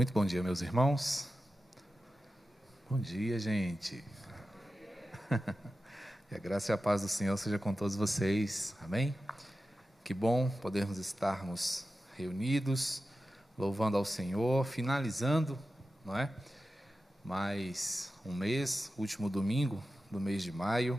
Muito bom dia, meus irmãos. Bom dia, gente. E a graça e a paz do Senhor seja com todos vocês. Amém? Que bom podermos estarmos reunidos, louvando ao Senhor, finalizando, não é? Mais um mês, último domingo do mês de maio.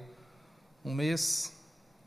Um mês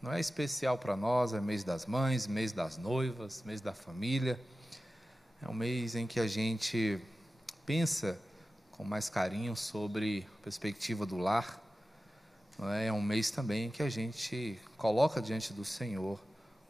não é especial para nós, é mês das mães, mês das noivas, mês da família. É um mês em que a gente pensa com mais carinho sobre a perspectiva do lar. É? é um mês também que a gente coloca diante do Senhor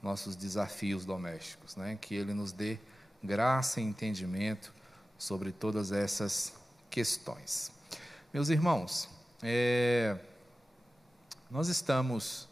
nossos desafios domésticos, né? que Ele nos dê graça e entendimento sobre todas essas questões. Meus irmãos, é, nós estamos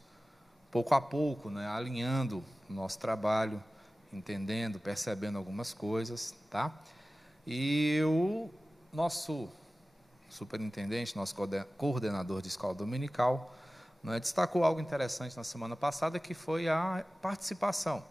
pouco a pouco né, alinhando o nosso trabalho, entendendo, percebendo algumas coisas, tá? E o nosso superintendente, nosso coordenador de escola dominical, né, destacou algo interessante na semana passada, que foi a participação.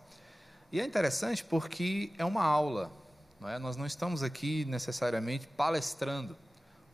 E é interessante porque é uma aula, não é? nós não estamos aqui necessariamente palestrando.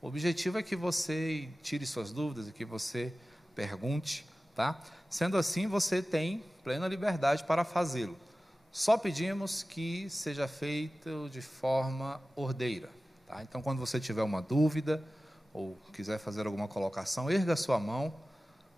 O objetivo é que você tire suas dúvidas que você pergunte, tá? Sendo assim, você tem plena liberdade para fazê-lo. Só pedimos que seja feito de forma ordeira. Tá? Então, quando você tiver uma dúvida ou quiser fazer alguma colocação, erga sua mão,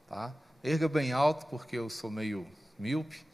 tá? erga bem alto, porque eu sou meio míope,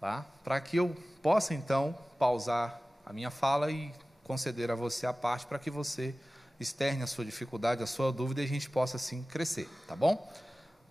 tá? para que eu possa, então, pausar a minha fala e conceder a você a parte para que você externe a sua dificuldade, a sua dúvida e a gente possa, assim, crescer, tá bom?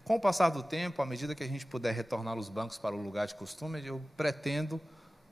Com o passar do tempo, à medida que a gente puder retornar os bancos para o lugar de costume, eu pretendo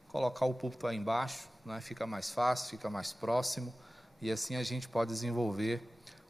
colocar o púlpito aí embaixo, né? fica mais fácil, fica mais próximo, e assim a gente pode desenvolver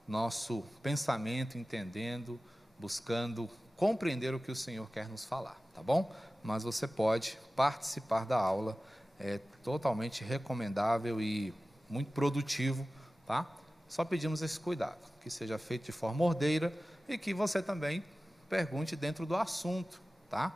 nosso pensamento, entendendo, buscando compreender o que o Senhor quer nos falar, tá bom? Mas você pode participar da aula, é totalmente recomendável e muito produtivo, tá? Só pedimos esse cuidado, que seja feito de forma ordeira e que você também pergunte dentro do assunto, tá?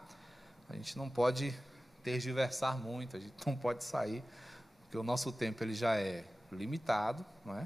A gente não pode tergiversar muito, a gente não pode sair, porque o nosso tempo ele já é limitado, não é?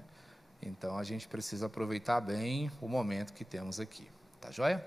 Então a gente precisa aproveitar bem o momento que temos aqui, tá joia?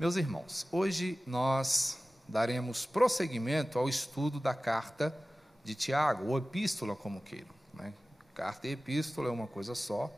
Meus irmãos, hoje nós daremos prosseguimento ao estudo da carta de Tiago, ou epístola, como queiram. Né? Carta e epístola é uma coisa só.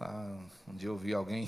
Ah, um dia eu vi alguém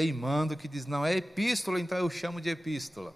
teimando que diz, não, é epístola, então eu chamo de epístola.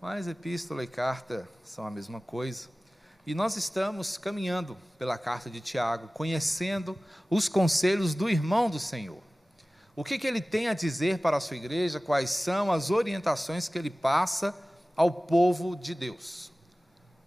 Mas epístola e carta são a mesma coisa. E nós estamos caminhando pela carta de Tiago, conhecendo os conselhos do irmão do Senhor. O que, que ele tem a dizer para a sua igreja, quais são as orientações que ele passa ao povo de Deus.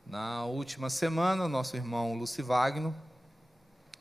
Na última semana, nosso irmão Lucivagno,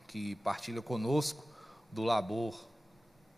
que partilha conosco do labor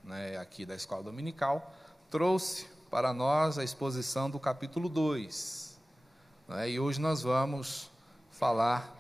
né, aqui da escola dominical, trouxe para nós a exposição do capítulo 2. Né, e hoje nós vamos falar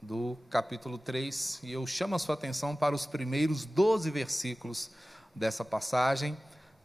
do capítulo 3, e eu chamo a sua atenção para os primeiros 12 versículos dessa passagem,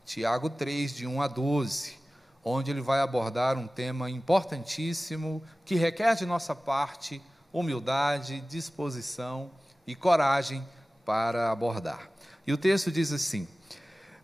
Tiago 3, de 1 a 12, onde ele vai abordar um tema importantíssimo que requer de nossa parte humildade, disposição e coragem para abordar. E o texto diz assim: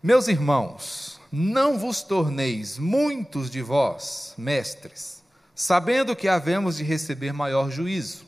Meus irmãos, não vos torneis muitos de vós mestres, sabendo que havemos de receber maior juízo.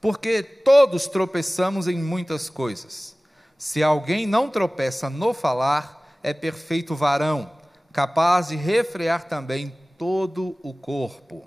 Porque todos tropeçamos em muitas coisas. Se alguém não tropeça no falar, é perfeito varão, capaz de refrear também todo o corpo.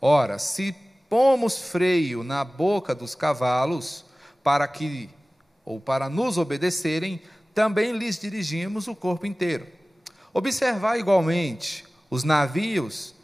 Ora, se pomos freio na boca dos cavalos para que ou para nos obedecerem, também lhes dirigimos o corpo inteiro. Observar igualmente os navios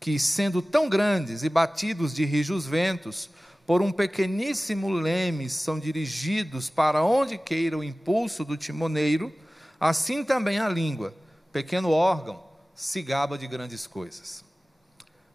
que, sendo tão grandes e batidos de rijos ventos, por um pequeníssimo leme são dirigidos para onde queira o impulso do timoneiro, assim também a língua, pequeno órgão, se gaba de grandes coisas.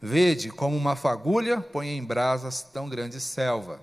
Vede como uma fagulha põe em brasas tão grande selva.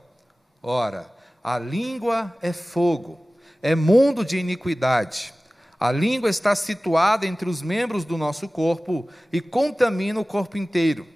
Ora, a língua é fogo, é mundo de iniquidade. A língua está situada entre os membros do nosso corpo e contamina o corpo inteiro.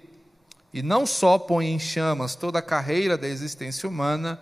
E não só põe em chamas toda a carreira da existência humana,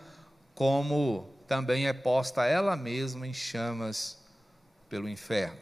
como também é posta ela mesma em chamas pelo inferno.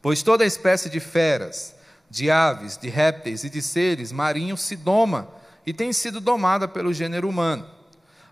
Pois toda espécie de feras, de aves, de répteis e de seres marinhos se doma e tem sido domada pelo gênero humano.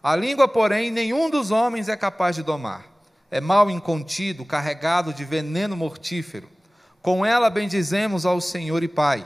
A língua, porém, nenhum dos homens é capaz de domar. É mal incontido, carregado de veneno mortífero. Com ela bendizemos ao Senhor e Pai.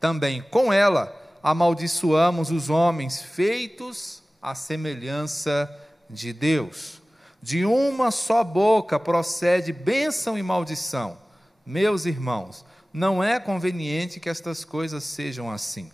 Também com ela amaldiçoamos os homens feitos à semelhança de Deus. De uma só boca procede bênção e maldição. Meus irmãos, não é conveniente que estas coisas sejam assim.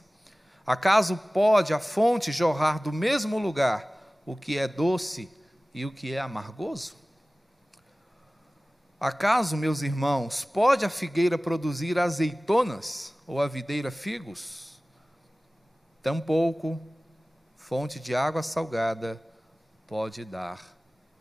Acaso pode a fonte jorrar do mesmo lugar o que é doce e o que é amargoso? Acaso, meus irmãos, pode a figueira produzir azeitonas ou a videira figos? Tampouco fonte de água salgada pode dar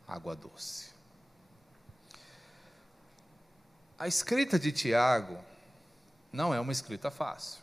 água doce. A escrita de Tiago não é uma escrita fácil.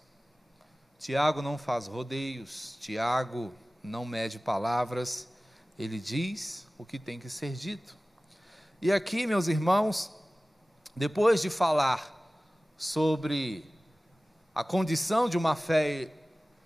Tiago não faz rodeios, Tiago não mede palavras, ele diz o que tem que ser dito. E aqui, meus irmãos, depois de falar sobre a condição de uma fé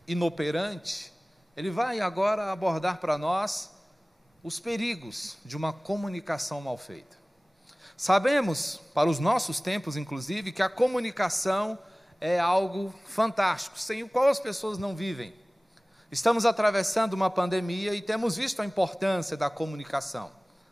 inoperante, ele vai agora abordar para nós os perigos de uma comunicação mal feita. Sabemos, para os nossos tempos, inclusive, que a comunicação é algo fantástico, sem o qual as pessoas não vivem. Estamos atravessando uma pandemia e temos visto a importância da comunicação.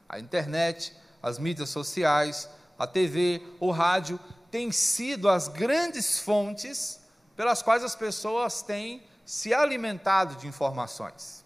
A internet, as mídias sociais, a TV, o rádio têm sido as grandes fontes pelas quais as pessoas têm se alimentado de informações.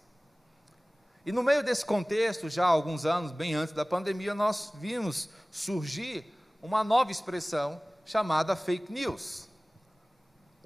E no meio desse contexto, já há alguns anos, bem antes da pandemia, nós vimos surgir uma nova expressão chamada fake news.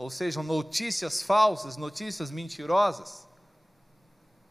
Ou seja, notícias falsas, notícias mentirosas,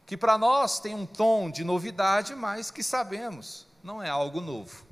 que para nós tem um tom de novidade, mas que sabemos, não é algo novo.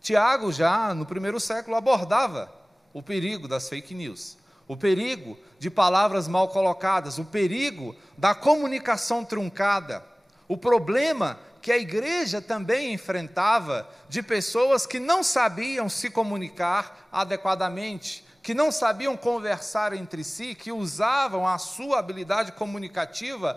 Tiago, já no primeiro século, abordava o perigo das fake news, o perigo de palavras mal colocadas, o perigo da comunicação truncada, o problema que a igreja também enfrentava de pessoas que não sabiam se comunicar adequadamente, que não sabiam conversar entre si, que usavam a sua habilidade comunicativa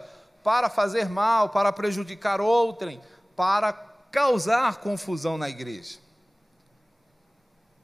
para fazer mal, para prejudicar outrem, para causar confusão na igreja.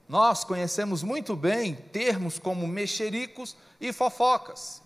Nós conhecemos muito bem termos como mexericos e fofocas.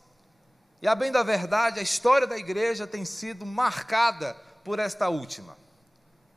E a bem da verdade, a história da igreja tem sido marcada por esta última.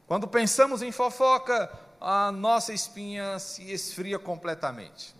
Quando pensamos em fofoca, a nossa espinha se esfria completamente.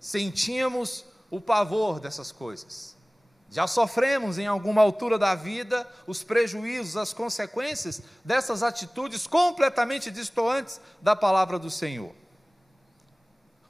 Sentimos o pavor dessas coisas. Já sofremos em alguma altura da vida os prejuízos, as consequências dessas atitudes completamente distantes da palavra do Senhor.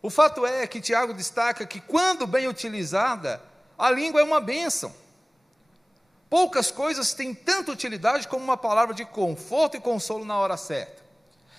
O fato é que Tiago destaca que, quando bem utilizada, a língua é uma bênção. Poucas coisas têm tanta utilidade como uma palavra de conforto e consolo na hora certa.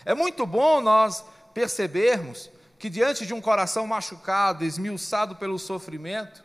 É muito bom nós percebermos que, diante de um coração machucado, esmiuçado pelo sofrimento,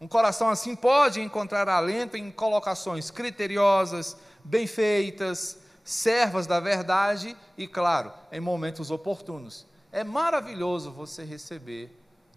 um coração assim pode encontrar alento em colocações criteriosas, bem feitas, servas da verdade e, claro, em momentos oportunos. É maravilhoso você receber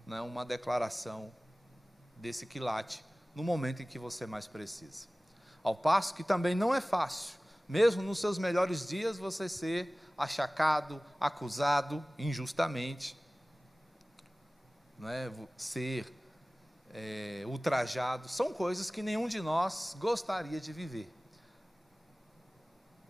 né, uma declaração desse quilate no momento em que você mais precisa. Ao passo que também não é fácil, mesmo nos seus melhores dias, você ser achacado, acusado injustamente, não é? ser é, ultrajado, são coisas que nenhum de nós gostaria de viver.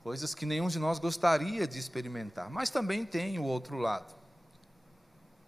Coisas que nenhum de nós gostaria de experimentar, mas também tem o outro lado.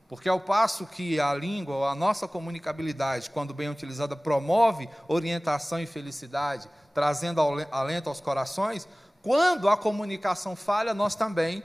Porque ao passo que a língua, a nossa comunicabilidade, quando bem utilizada, promove orientação e felicidade, trazendo alento aos corações, quando a comunicação falha, nós também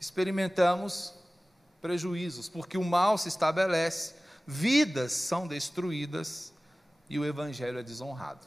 experimentamos prejuízos, porque o mal se estabelece, vidas são destruídas e o evangelho é desonrado.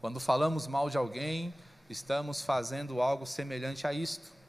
Quando falamos mal de alguém, estamos fazendo algo semelhante a isto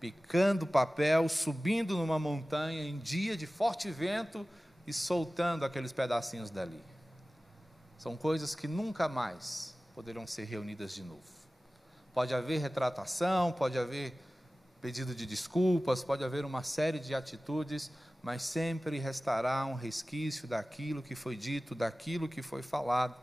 picando papel, subindo numa montanha em dia de forte vento e soltando aqueles pedacinhos dali. São coisas que nunca mais poderão ser reunidas de novo. Pode haver retratação, pode haver pedido de desculpas, pode haver uma série de atitudes, mas sempre restará um resquício daquilo que foi dito, daquilo que foi falado.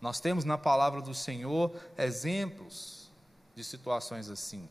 Nós temos na palavra do Senhor exemplos de situações assim.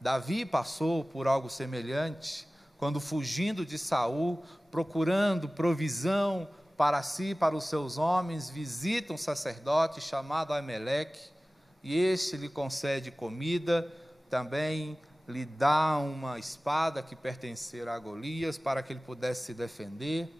Davi passou por algo semelhante, quando fugindo de Saul, procurando provisão para si, para os seus homens, visita um sacerdote chamado Ameleque, e este lhe concede comida, também lhe dá uma espada que pertencera a Golias para que ele pudesse se defender.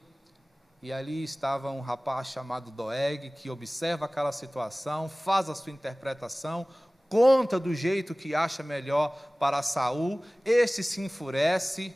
E ali estava um rapaz chamado Doeg que observa aquela situação, faz a sua interpretação, conta do jeito que acha melhor para Saul. Este se enfurece,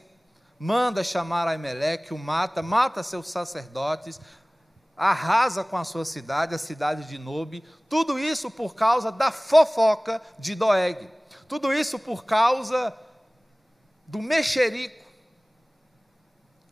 manda chamar Aimeleque, o mata, mata seus sacerdotes, arrasa com a sua cidade, a cidade de Nobe. Tudo isso por causa da fofoca de Doeg. Tudo isso por causa do mexerico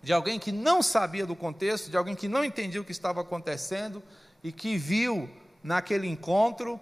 de alguém que não sabia do contexto, de alguém que não entendia o que estava acontecendo e que viu naquele encontro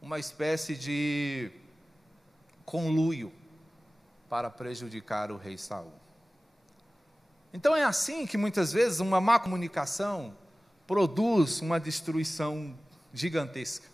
uma espécie de conluio para prejudicar o rei Saul. Então é assim que muitas vezes uma má comunicação produz uma destruição gigantesca.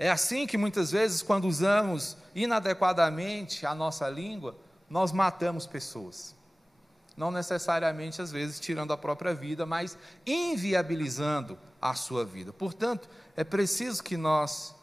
É assim que muitas vezes, quando usamos inadequadamente a nossa língua, nós matamos pessoas. Não necessariamente, às vezes, tirando a própria vida, mas inviabilizando a sua vida. Portanto, é preciso que nós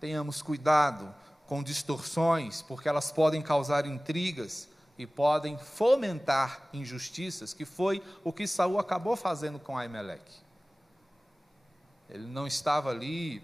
tenhamos cuidado com distorções, porque elas podem causar intrigas e podem fomentar injustiças, que foi o que Saul acabou fazendo com Aimeleque. Ele não estava ali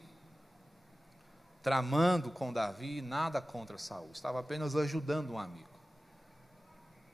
tramando com Davi nada contra Saul, estava apenas ajudando um amigo.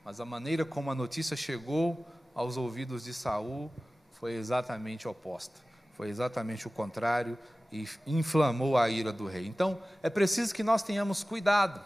Mas a maneira como a notícia chegou aos ouvidos de Saul foi exatamente oposta. Foi exatamente o contrário e inflamou a ira do rei. Então, é preciso que nós tenhamos cuidado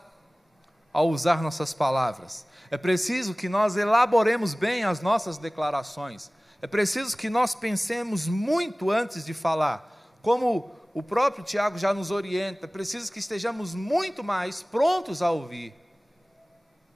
ao usar nossas palavras. É preciso que nós elaboremos bem as nossas declarações. É preciso que nós pensemos muito antes de falar. Como o próprio Tiago já nos orienta, é preciso que estejamos muito mais prontos a ouvir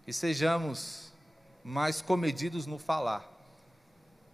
e sejamos mais comedidos no falar.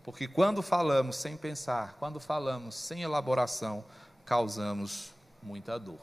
Porque quando falamos sem pensar, quando falamos sem elaboração, causamos muita dor.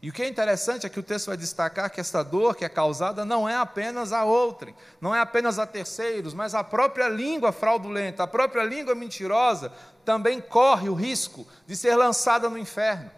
E o que é interessante é que o texto vai destacar que essa dor que é causada não é apenas a outrem, não é apenas a terceiros, mas a própria língua fraudulenta, a própria língua mentirosa também corre o risco de ser lançada no inferno.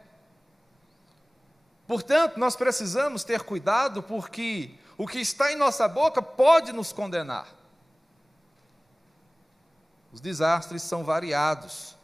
Portanto, nós precisamos ter cuidado porque o que está em nossa boca pode nos condenar. Os desastres são variados.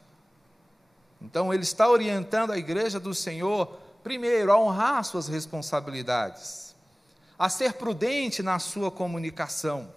Então, ele está orientando a igreja do Senhor primeiro, a honrar suas responsabilidades, a ser prudente na sua comunicação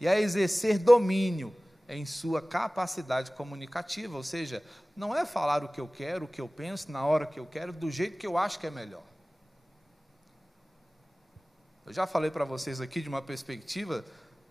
e a exercer domínio em sua capacidade comunicativa, ou seja, não é falar o que eu quero, o que eu penso, na hora que eu quero, do jeito que eu acho que é melhor. Eu já falei para vocês aqui de uma perspectiva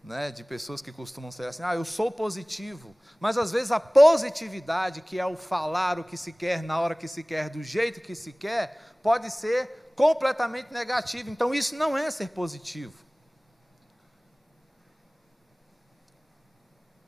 né, de pessoas que costumam ser assim, ah, eu sou positivo, mas às vezes a positividade, que é o falar o que se quer na hora que se quer, do jeito que se quer, pode ser completamente negativo. Então isso não é ser positivo.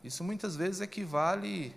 Isso muitas vezes equivale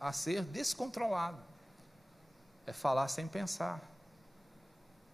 a ser descontrolado. É falar sem pensar.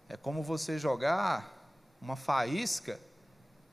É como você jogar uma faísca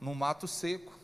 num mato seco.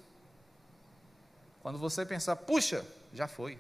Quando você pensar, puxa, já foi.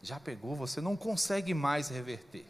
Já pegou, você não consegue mais reverter.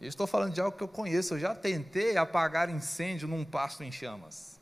Eu estou falando de algo que eu conheço, eu já tentei apagar incêndio num pasto em chamas.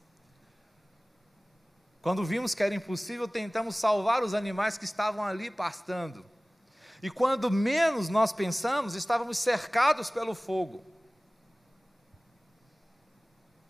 Quando vimos que era impossível, tentamos salvar os animais que estavam ali pastando. E quando menos nós pensamos, estávamos cercados pelo fogo.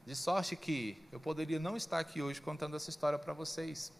De sorte que eu poderia não estar aqui hoje contando essa história para vocês.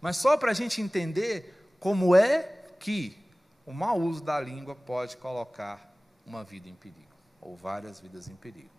Mas só para a gente entender como é que o mau uso da língua pode colocar uma vida em perigo, ou várias vidas em perigo.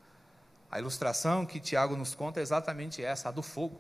A ilustração que Tiago nos conta é exatamente essa, a do fogo.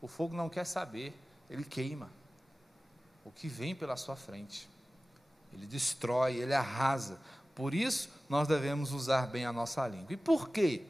O fogo não quer saber, ele queima. o que vem pela sua frente. Ele destrói, ele arrasa. Por isso, nós devemos usar bem a nossa língua. E por quê?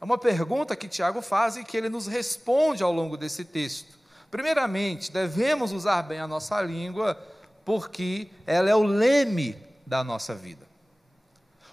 É uma pergunta que Tiago faz e que ele nos responde ao longo desse texto. Primeiramente, devemos usar bem a nossa língua porque ela é o leme da nossa vida.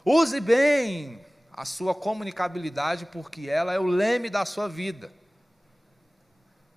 Use bem a sua comunicabilidade porque ela é o leme da sua vida.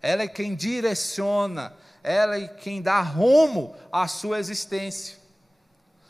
Ela é quem direciona, ela é quem dá rumo à sua existência.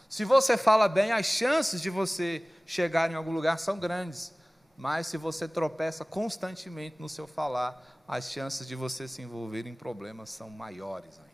Se você fala bem, as chances de você chegar em algum lugar são grandes. Mas se você tropeça constantemente no seu falar, as chances de você se envolver em problemas são maiores ainda.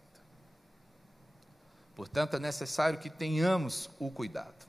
Portanto, é necessário que tenhamos o cuidado.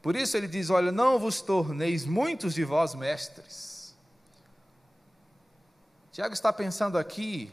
Por isso ele diz: Olha, não vos torneis muitos de vós mestres. Tiago está pensando aqui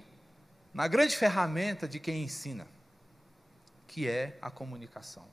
na grande ferramenta de quem ensina, que é a comunicação.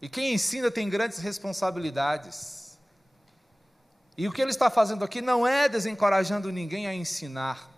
E quem ensina tem grandes responsabilidades. E o que ele está fazendo aqui não é desencorajando ninguém a ensinar,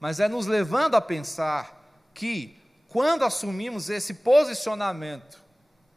mas é nos levando a pensar que, quando assumimos esse posicionamento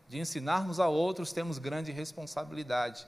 de ensinarmos a outros, temos grande responsabilidade.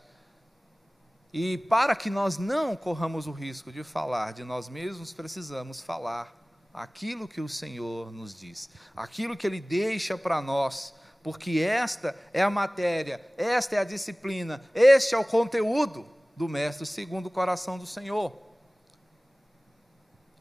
E para que nós não corramos o risco de falar de nós mesmos, precisamos falar aquilo que o Senhor nos diz, aquilo que Ele deixa para nós, porque esta é a matéria, esta é a disciplina, este é o conteúdo do mestre segundo o coração do Senhor.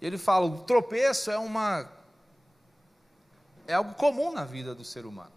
Ele fala: o tropeço é uma é algo comum na vida do ser humano.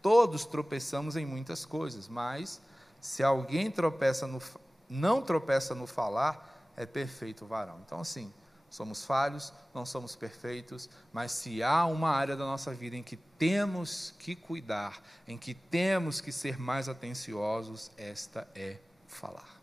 Todos tropeçamos em muitas coisas, mas se alguém tropeça no, não tropeça no falar, é perfeito varão. Então, assim, somos falhos, não somos perfeitos, mas se há uma área da nossa vida em que temos que cuidar, em que temos que ser mais atenciosos, esta é falar.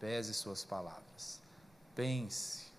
Pese suas palavras. Pense.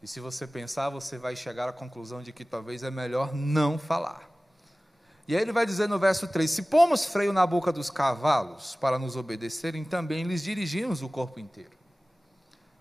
E se você pensar, você vai chegar à conclusão de que talvez é melhor não falar. E aí ele vai dizer no verso 3: Se pomos freio na boca dos cavalos para nos obedecerem, também lhes dirigimos o corpo inteiro.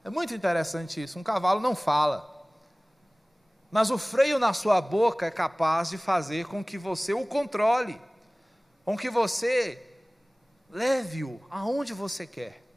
É muito interessante isso. Um cavalo não fala. Mas o freio na sua boca é capaz de fazer com que você o controle, com que você leve-o aonde você quer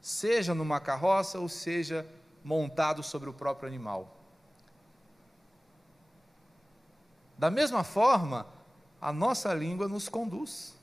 seja numa carroça ou seja montado sobre o próprio animal. Da mesma forma, a nossa língua nos conduz.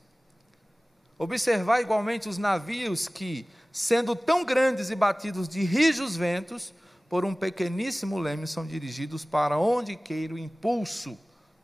Observar igualmente os navios que, sendo tão grandes e batidos de rijos ventos, por um pequeníssimo leme são dirigidos para onde queira o impulso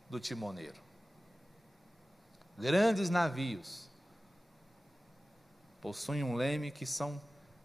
do timoneiro. Grandes navios possuem um leme que são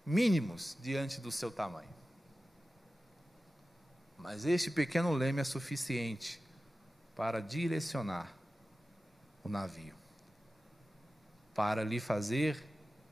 mínimos diante do seu tamanho. Mas este pequeno leme é suficiente para direcionar o navio, para lhe fazer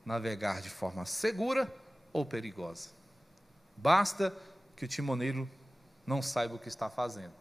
navegar de forma segura ou perigosa. Basta que o timoneiro não saiba o que está fazendo,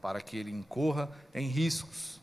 para que ele incorra em riscos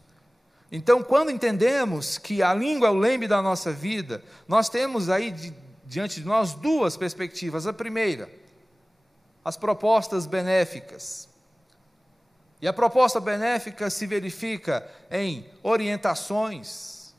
então, quando entendemos que a língua é o leme da nossa vida, nós temos aí de, diante de nós duas perspectivas. A primeira, as propostas benéficas. E a proposta benéfica se verifica em orientações.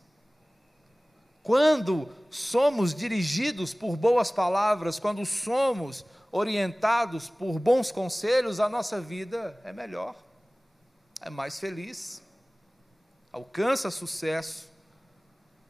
Quando somos dirigidos por boas palavras, quando somos orientados por bons conselhos, a nossa vida é melhor, é mais feliz alcança sucesso,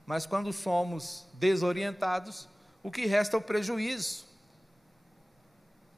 mas quando somos desorientados, o que resta é o prejuízo.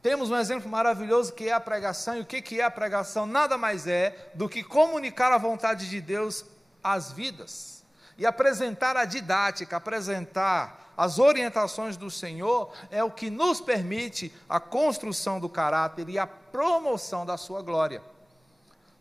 Temos um exemplo maravilhoso que é a pregação, e o que é a pregação? Nada mais é do que comunicar a vontade de Deus às vidas e apresentar a didática, apresentar as orientações do Senhor, é o que nos permite a construção do caráter e a promoção da sua glória.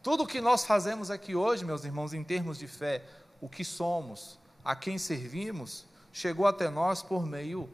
Tudo o que nós fazemos aqui hoje, meus irmãos, em termos de fé, o que somos, a quem servimos, chegou até nós por meio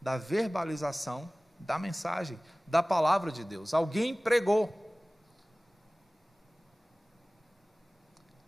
da verbalização da mensagem, da palavra de Deus. Alguém pregou.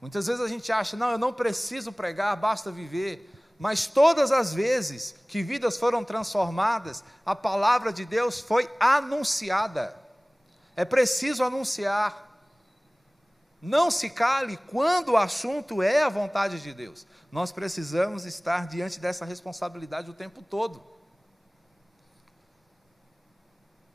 Muitas vezes a gente acha, não, eu não preciso pregar, basta viver. Mas todas as vezes que vidas foram transformadas, a palavra de Deus foi anunciada. É preciso anunciar. Não se cale quando o assunto é a vontade de Deus. Nós precisamos estar diante dessa responsabilidade o tempo todo.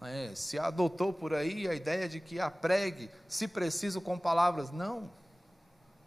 É, se adotou por aí a ideia de que a pregue, se preciso, com palavras. Não.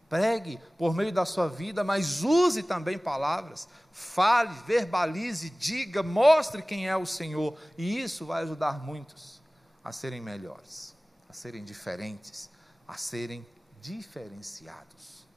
Pregue por meio da sua vida, mas use também palavras. Fale, verbalize, diga, mostre quem é o Senhor. E isso vai ajudar muitos a serem melhores, a serem diferentes, a serem diferenciados.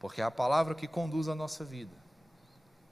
Porque é a palavra que conduz a nossa vida.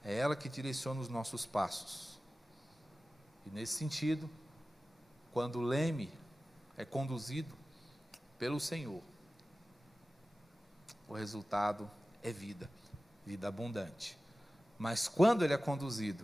É ela que direciona os nossos passos. E nesse sentido, quando o leme é conduzido pelo Senhor, o resultado é vida, vida abundante. Mas quando ele é conduzido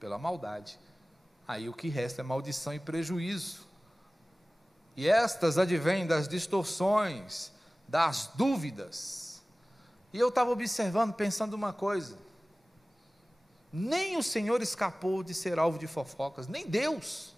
pela maldade, aí o que resta é maldição e prejuízo. E estas advêm das distorções, das dúvidas. E eu estava observando, pensando uma coisa: nem o Senhor escapou de ser alvo de fofocas, nem Deus.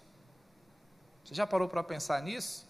Você já parou para pensar nisso?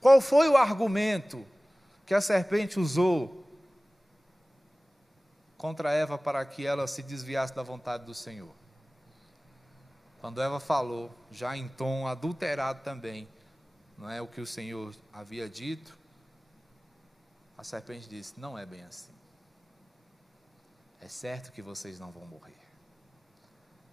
Qual foi o argumento que a serpente usou contra Eva para que ela se desviasse da vontade do Senhor? Quando Eva falou, já em tom adulterado também, não é o que o Senhor havia dito, a serpente disse: Não é bem assim. É certo que vocês não vão morrer.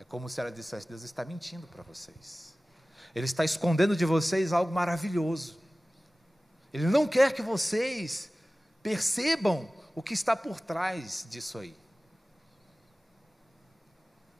É como se ela dissesse: Deus está mentindo para vocês. Ele está escondendo de vocês algo maravilhoso. Ele não quer que vocês percebam o que está por trás disso aí.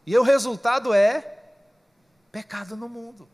E o resultado é pecado no mundo.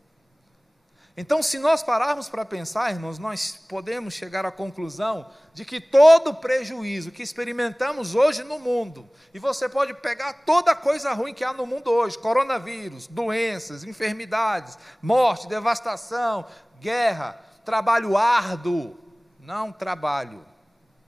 Então, se nós pararmos para pensar, irmãos, nós podemos chegar à conclusão de que todo prejuízo que experimentamos hoje no mundo, e você pode pegar toda coisa ruim que há no mundo hoje coronavírus, doenças, enfermidades, morte, devastação, guerra, trabalho árduo não trabalho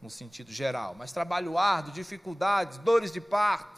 no sentido geral, mas trabalho árduo, dificuldades, dores de parto,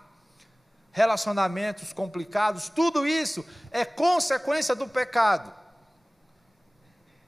relacionamentos complicados, tudo isso é consequência do pecado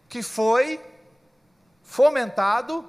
que foi fomentado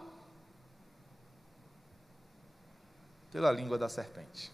pela língua da serpente.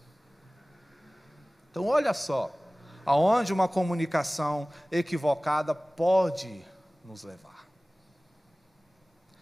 Então, olha só, aonde uma comunicação equivocada pode nos levar.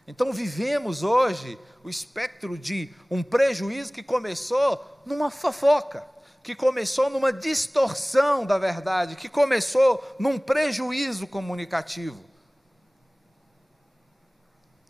Então, vivemos hoje o espectro de um prejuízo que começou numa fofoca, que começou numa distorção da verdade, que começou num prejuízo comunicativo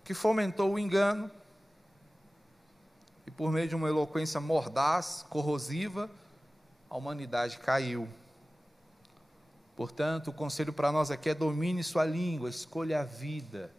que fomentou o engano e, por meio de uma eloquência mordaz, corrosiva, a humanidade caiu. Portanto, o conselho para nós aqui é domine sua língua, escolha a vida,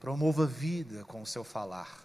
promova a vida com o seu falar.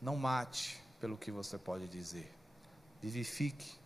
Não mate pelo que você pode dizer. Vivifique,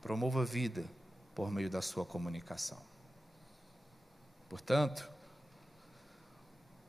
promova a vida por meio da sua comunicação. Portanto,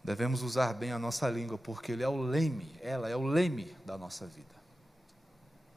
devemos usar bem a nossa língua, porque ele é o leme, ela é o leme da nossa vida.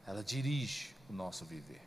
Ela dirige o nosso viver.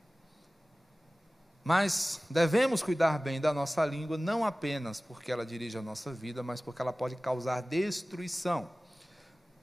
Mas devemos cuidar bem da nossa língua, não apenas porque ela dirige a nossa vida, mas porque ela pode causar destruição.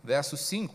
Verso 5.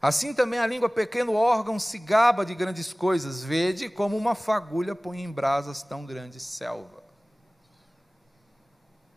Assim também a língua, pequeno órgão, se gaba de grandes coisas, vede como uma fagulha põe em brasas tão grande selva.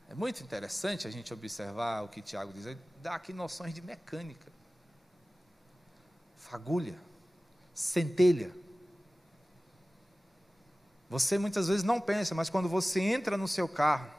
É muito interessante a gente observar o que Tiago diz, ele dá aqui noções de mecânica. Fagulha, centelha. Você muitas vezes não pensa, mas quando você entra no seu carro,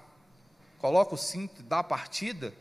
coloca o cinto, dá a partida,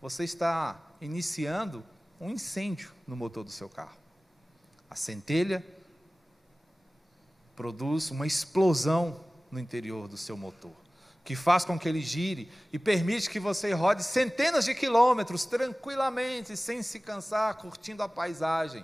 você está iniciando um incêndio no motor do seu carro. A centelha produz uma explosão no interior do seu motor que faz com que ele gire e permite que você rode centenas de quilômetros tranquilamente, sem se cansar, curtindo a paisagem.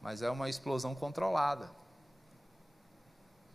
Mas é uma explosão controlada.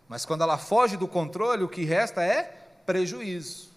Mas quando ela foge do controle, o que resta é prejuízo.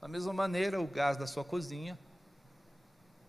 Da mesma maneira, o gás da sua cozinha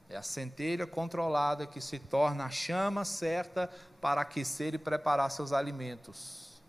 É a centelha controlada que se torna a chama certa para aquecer e preparar seus alimentos.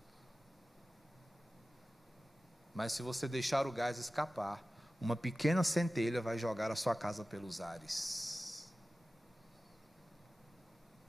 Mas se você deixar o gás escapar, uma pequena centelha vai jogar a sua casa pelos ares.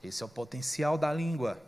Esse é o potencial da língua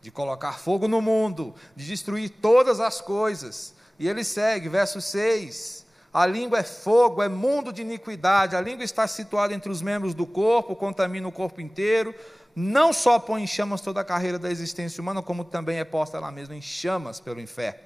de colocar fogo no mundo, de destruir todas as coisas. E ele segue, verso 6. A língua é fogo, é mundo de iniquidade. A língua está situada entre os membros do corpo, contamina o corpo inteiro. Não só põe em chamas toda a carreira da existência humana, como também é posta ela mesma em chamas pelo inferno.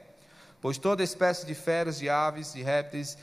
Pois toda espécie de feras, de aves, de répteis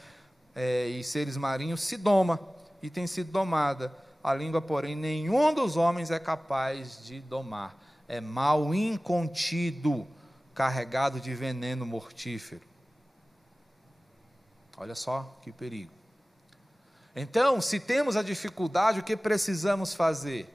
é, e seres marinhos se doma e tem sido domada. A língua, porém, nenhum dos homens é capaz de domar. É mal incontido, carregado de veneno mortífero. Olha só que perigo. Então, se temos a dificuldade, o que precisamos fazer?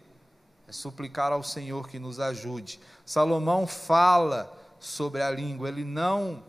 É suplicar ao Senhor que nos ajude. Salomão fala sobre a língua, ele não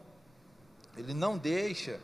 ele não deixa,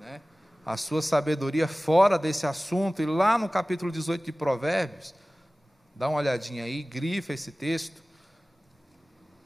né, a sua sabedoria fora desse assunto. E lá no capítulo 18 de Provérbios, dá uma olhadinha aí, grifa esse texto,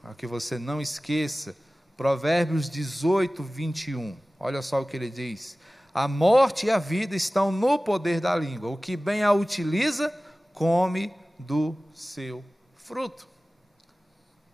para que você não esqueça. Provérbios 18, 21. Olha só o que ele diz: A morte e a vida estão no poder da língua. O que bem a utiliza, come do seu fruto.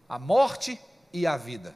A morte e a vida.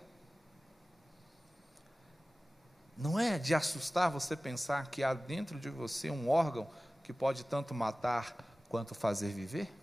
Não é de assustar você pensar que há dentro de você um órgão que pode tanto matar quanto fazer viver?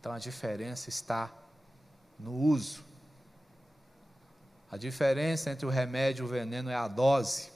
Então a diferença está no uso. A diferença entre o remédio e o veneno é a dose.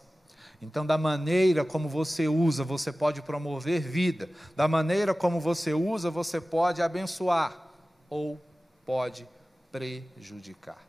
Então, da maneira como você usa, você pode promover vida. Da maneira como você usa, você pode abençoar ou pode prejudicar.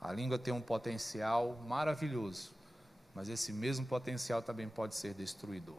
A língua tem um potencial maravilhoso, mas esse mesmo potencial também pode ser destruidor.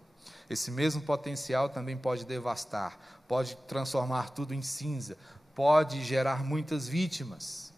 Esse mesmo potencial também pode devastar, pode transformar tudo em cinza, pode gerar muitas vítimas,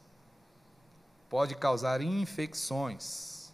pode causar infecções.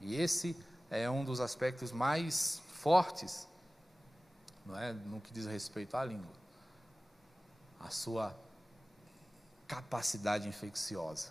E esse é um dos aspectos mais fortes, não é, no que diz respeito à língua. A sua capacidade infecciosa.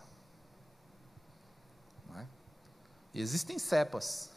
É? Existem cepas.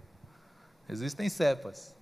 Existem cepas.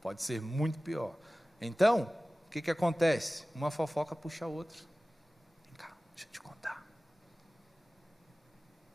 Pode ser muito pior. Então, o que, que acontece? Uma fofoca puxa a outra. Vem cá, deixa eu te contar.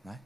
Né?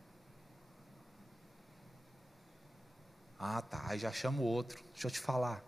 Ah, tá. Aí já chamo o outro. Deixa eu te falar.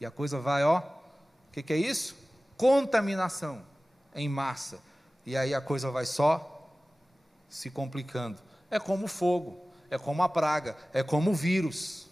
E a coisa vai, ó. O que, que é isso? contaminação em massa. E aí a coisa vai só se complicando. É como o fogo, é como a praga, é como o vírus.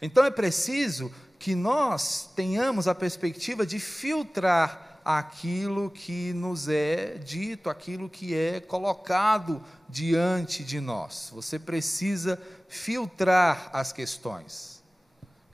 Então é preciso que nós tenhamos a perspectiva de filtrar aquilo que nos é dito, aquilo que é colocado diante de nós. Você precisa filtrar as questões.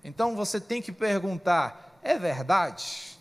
Então você tem que perguntar: é verdade?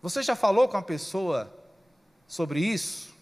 Você já falou com a pessoa sobre isso?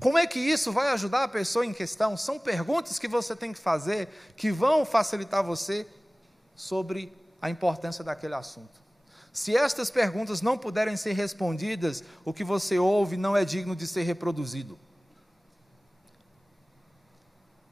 Como é que isso vai ajudar a pessoa em questão? São perguntas que você tem que fazer que vão facilitar você sobre a importância daquele assunto. Se estas perguntas não puderem ser respondidas, o que você ouve não é digno de ser reproduzido.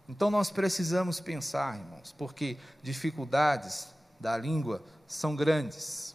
Então nós precisamos pensar, irmãos, porque dificuldades da língua são grandes,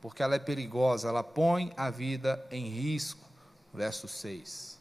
porque ela é perigosa, ela põe a vida em risco. Verso 6.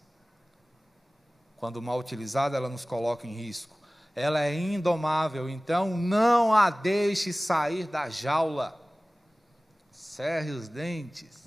Quando mal utilizada, ela nos coloca em risco. Ela é indomável, então não a deixe sair da jaula. Cerre os dentes.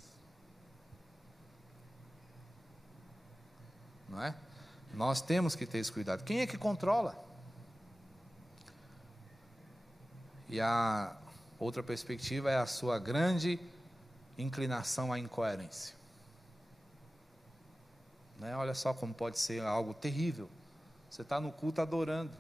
Não é? Nós temos que ter esse cuidado. Quem é que controla? E a outra perspectiva é a sua grande inclinação à incoerência. Né? Olha só como pode ser algo terrível. Você está no culto adorando.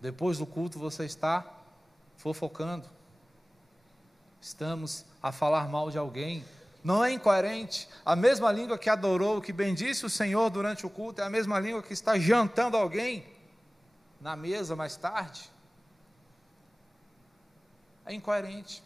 Depois do culto você está fofocando. Estamos a falar mal de alguém Não é incoerente. A mesma língua que adorou, que bendisse o Senhor durante o culto, é a mesma língua que está jantando alguém na mesa mais tarde. É incoerente.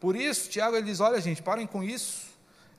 Por isso, Tiago ele diz: olha, gente, parem com isso.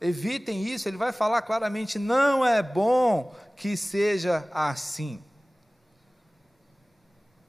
Evitem isso. Ele vai falar claramente: não é bom que seja assim.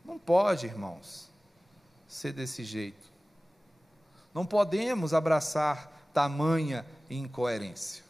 Não pode, irmãos, ser desse jeito. Não podemos abraçar tamanha incoerência.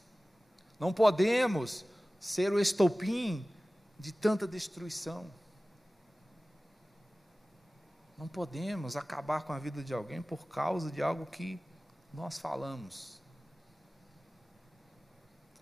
Não podemos ser o estopim de tanta destruição. Não podemos acabar com a vida de alguém por causa de algo que nós falamos.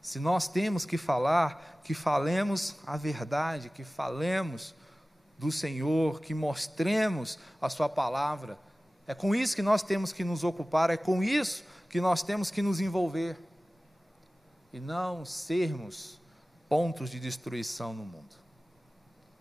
Se nós temos que falar, que falemos a verdade, que falemos do Senhor, que mostremos a Sua palavra. É com isso que nós temos que nos ocupar, é com isso que nós temos que nos envolver e não sermos pontos de destruição no mundo.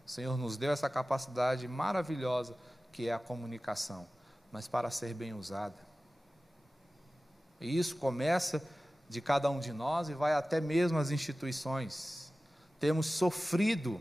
O Senhor nos deu essa capacidade maravilhosa que é a comunicação, mas para ser bem usada. E isso começa de cada um de nós e vai até mesmo às instituições. Temos sofrido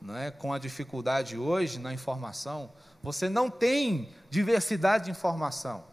não é, com a dificuldade hoje na informação. Você não tem diversidade de informação.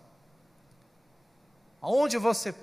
Aonde você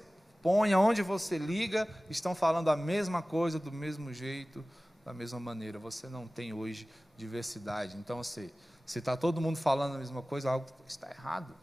põe, aonde você liga, estão falando a mesma coisa, do mesmo jeito, da mesma maneira. Você não tem hoje diversidade. Então, assim, se está todo mundo falando a mesma coisa, algo está errado.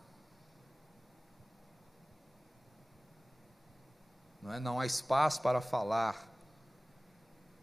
Não, é? não há espaço para falar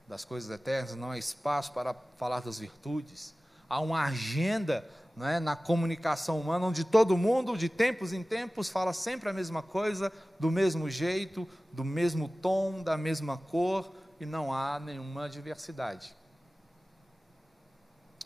das coisas eternas, não há espaço para falar das virtudes. Há uma agenda não é, na comunicação humana, onde todo mundo, de tempos em tempos, fala sempre a mesma coisa, do mesmo jeito, do mesmo tom, da mesma cor, e não há nenhuma diversidade.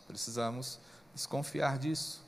Precisamos desconfiar disso,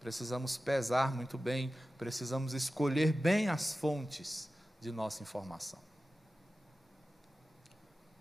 precisamos pesar muito bem, precisamos escolher bem as fontes de nossa informação.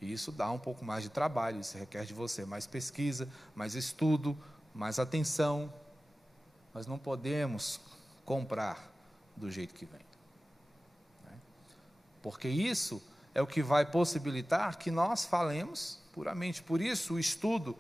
E isso dá um pouco mais de trabalho, isso requer de você mais pesquisa, mais estudo, mais atenção. Nós não podemos comprar do jeito que vem. Né? Porque isso é o que vai possibilitar que nós falemos puramente. Por isso, o estudo,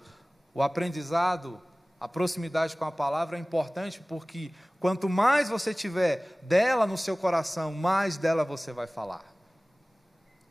o aprendizado, a proximidade com a palavra é importante, porque quanto mais você tiver dela no seu coração, mais dela você vai falar.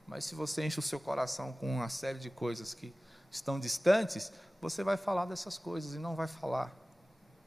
Mas se você enche o seu coração com uma série de coisas que estão distantes, você vai falar dessas coisas e não vai falar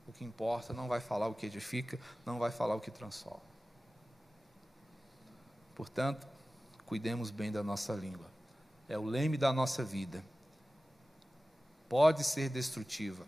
o que importa, não vai falar o que edifica, não vai falar o que transforma. Portanto, cuidemos bem da nossa língua. É o leme da nossa vida. Pode ser destrutiva,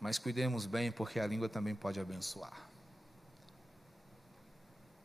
mas cuidemos bem porque a língua também pode abençoar.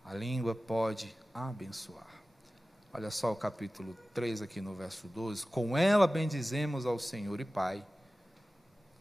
A língua pode abençoar. Olha só o capítulo 3 aqui no verso 12. Com ela bendizemos ao Senhor e Pai.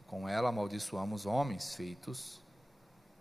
Com ela amaldiçoamos homens feitos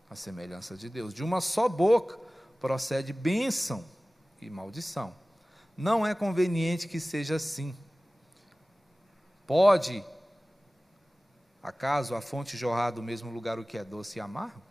à semelhança de Deus. De uma só boca procede bênção e maldição. Não é conveniente que seja assim. Pode, acaso, a fonte jorrar do mesmo lugar o que é doce e amargo?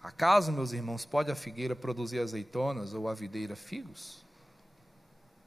Acaso, meus irmãos, pode a figueira produzir azeitonas ou a videira figos?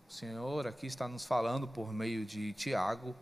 O Senhor aqui está nos falando por meio de Tiago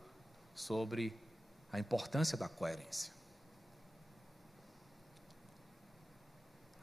sobre a importância da coerência.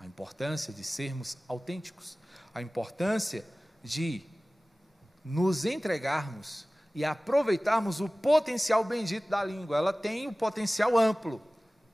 A importância de sermos autênticos, a importância de nos entregarmos e aproveitarmos o potencial bendito da língua. Ela tem um potencial amplo,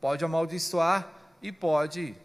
pode amaldiçoar e pode,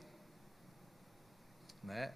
né?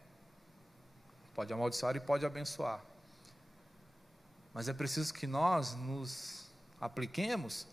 Pode amaldiçoar e pode abençoar mas é preciso que nós nos apliquemos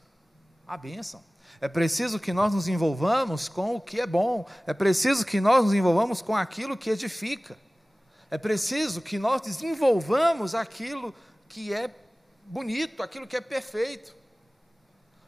a bênção. É preciso que nós nos envolvamos com o que é bom. É preciso que nós nos envolvamos com aquilo que edifica. É preciso que nós desenvolvamos aquilo que é bonito, aquilo que é perfeito.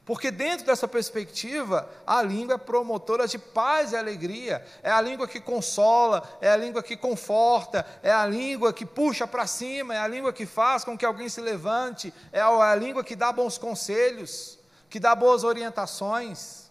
Porque dentro dessa perspectiva, a língua é promotora de paz e alegria, é a língua que consola, é a língua que conforta, é a língua que puxa para cima, é a língua que faz com que alguém se levante, é a língua que dá bons conselhos, que dá boas orientações,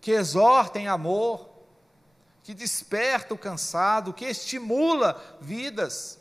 que exorta em amor, que desperta o cansado, que estimula vidas.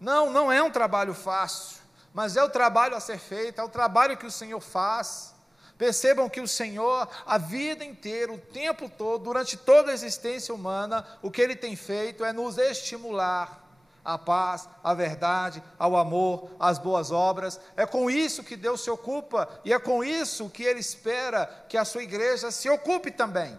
Não, não é um trabalho fácil, mas é o trabalho a ser feito, é o trabalho que o Senhor faz. Percebam que o Senhor, a vida inteira, o tempo todo, durante toda a existência humana, o que Ele tem feito é nos estimular à paz, à verdade, ao amor, às boas obras. É com isso que Deus se ocupa e é com isso que Ele espera que a sua igreja se ocupe também.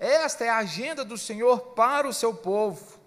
Esta é a agenda do Senhor para o seu povo.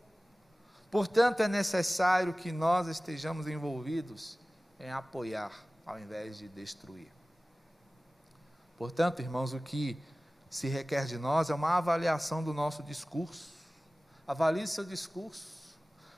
Portanto, é necessário que nós estejamos envolvidos em apoiar ao invés de destruir. Portanto, irmãos, o que se requer de nós é uma avaliação do nosso discurso. Avalie seu discurso.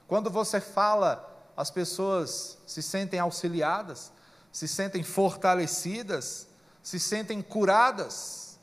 Quando você fala, as pessoas se sentem auxiliadas, se sentem fortalecidas, se sentem curadas.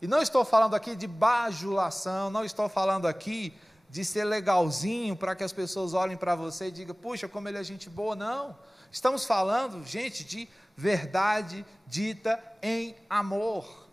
E não estou falando aqui de bajulação, não estou falando aqui de ser legalzinho para que as pessoas olhem para você e digam, puxa, como ele é gente boa. Não. Estamos falando, gente, de verdade dita em amor.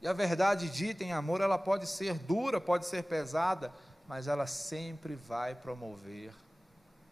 E a verdade dita em amor, ela pode ser dura, pode ser pesada, mas ela sempre vai promover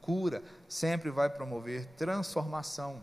cura, sempre vai promover transformação.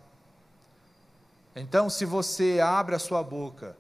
Então, se você abre a sua boca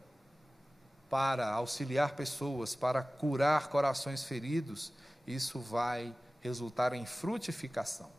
para auxiliar pessoas, para curar corações feridos, isso vai resultar em frutificação.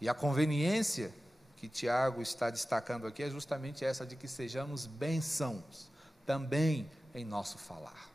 E a conveniência que Tiago está destacando aqui é justamente essa de que sejamos bênçãos também em nosso falar,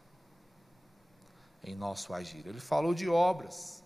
em nosso agir. Ele falou de obras,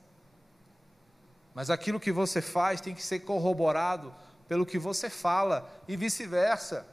mas aquilo que você faz tem que ser corroborado pelo que você fala e vice-versa.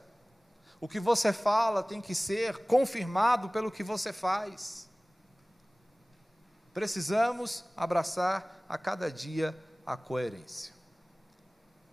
O que você fala tem que ser confirmado pelo que você faz. Precisamos abraçar a cada dia a coerência.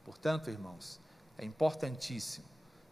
Portanto, irmãos, é importantíssimo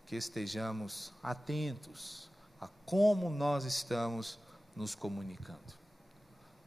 que estejamos atentos a como nós estamos nos comunicando.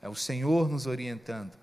É o Senhor nos orientando.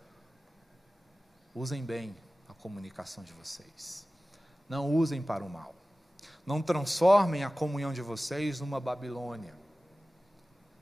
Usem bem a comunicação de vocês. Não usem para o mal. Não transformem a comunhão de vocês numa Babilônia.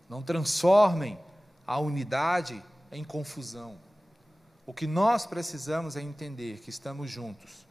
Não transformem a unidade em confusão. O que nós precisamos é entender que estamos juntos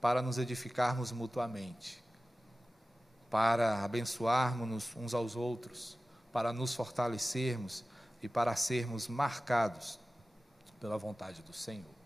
para nos edificarmos mutuamente, para abençoarmos uns aos outros, para nos fortalecermos e para sermos marcados pela vontade do Senhor.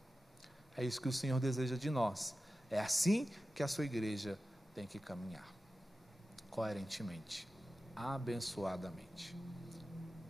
É isso que o Senhor deseja de nós. É assim que a sua igreja tem que caminhar, coerentemente, abençoadamente.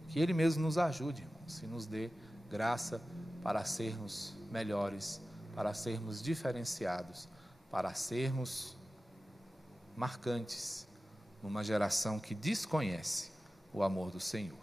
Que Ele mesmo nos ajude, irmãos, e nos dê graça para sermos melhores, para sermos diferenciados para sermos marcantes numa geração que desconhece o amor do Senhor.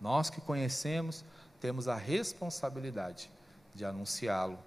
Nós que conhecemos, temos a responsabilidade de anunciá-lo,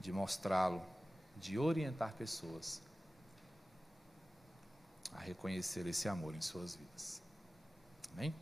de mostrá-lo, de orientar pessoas a reconhecer esse amor em suas vidas. Amém?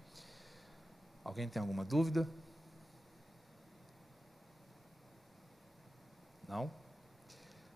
Alguém tem alguma dúvida? Não?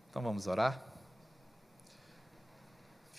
Então vamos orar?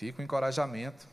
Fica o encorajamento,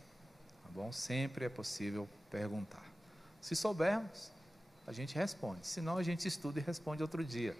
tá bom? Sempre é possível perguntar. Se soubermos, a gente responde. Se não, a gente estuda e responde outro dia.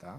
Tá?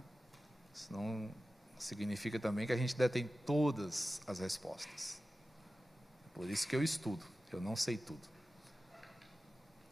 Isso não significa também que a gente detém todas as respostas. Por isso que eu estudo, eu não sei tudo.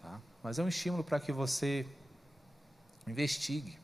Tá? Mas é um estímulo para que você investigue,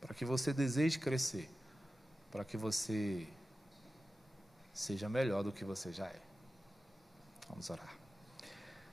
para que você deseje crescer, para que você seja melhor do que você já é. Vamos orar.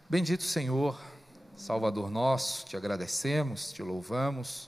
Bendito Senhor, Salvador nosso, te agradecemos, te louvamos,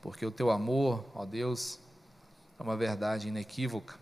porque o teu amor, ó Deus, é uma verdade inequívoca.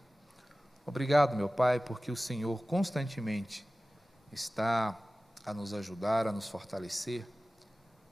Obrigado, meu Pai, porque o Senhor constantemente está a nos ajudar, a nos fortalecer.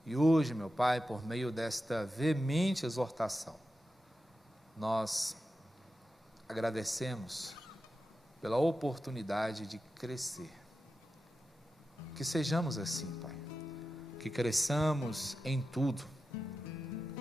E hoje, meu Pai, por meio desta veemente exortação, nós agradecemos pela oportunidade de crescer. Que sejamos assim, Pai. Que cresçamos em tudo.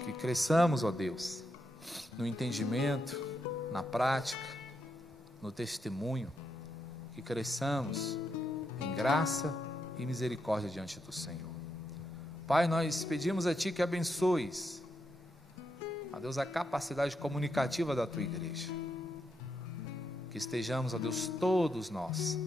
Que cresçamos, ó Deus, no entendimento, na prática, no testemunho. Que cresçamos em graça e misericórdia diante do Senhor. Pai, nós pedimos a Ti que abençoes, a Deus, a capacidade comunicativa da Tua igreja. Que estejamos, ó Deus, todos nós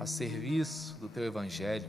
a serviço do Teu Evangelho,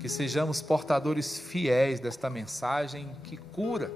que sejamos portadores fiéis desta mensagem que cura,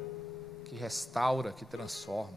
que restaura, que transforma.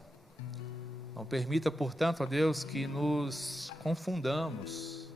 Não permita, portanto, ó Deus, que nos confundamos,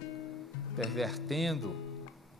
pervertendo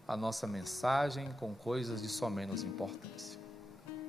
a nossa mensagem com coisas de só menos importância.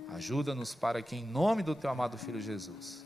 Ajuda-nos para que, em nome do teu amado Filho Jesus,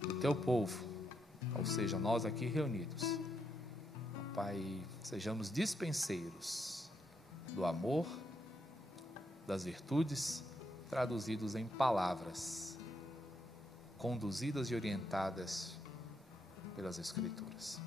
do teu povo, ou seja, nós aqui reunidos, Pai, sejamos dispenseiros do amor, das virtudes, traduzidos em palavras, conduzidas e orientadas pelas Escrituras.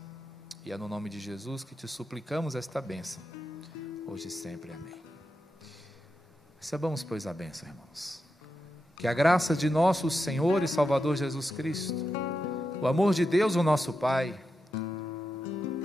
E é no nome de Jesus que te suplicamos esta bênção, hoje e sempre. Amém. Recebamos, pois, a bênção, irmãos. Que a graça de nosso Senhor e Salvador Jesus Cristo, o amor de Deus, o nosso Pai,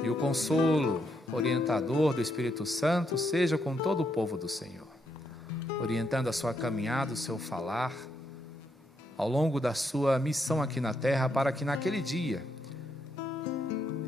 e o consolo orientador do Espírito Santo seja com todo o povo do Senhor, orientando a sua caminhada, o seu falar, ao longo da sua missão aqui na terra, para que naquele dia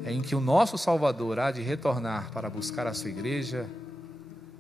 em que o nosso Salvador há de retornar para buscar a sua igreja,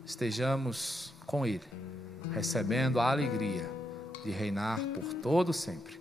estejamos com Ele, recebendo a alegria de reinar por todo sempre,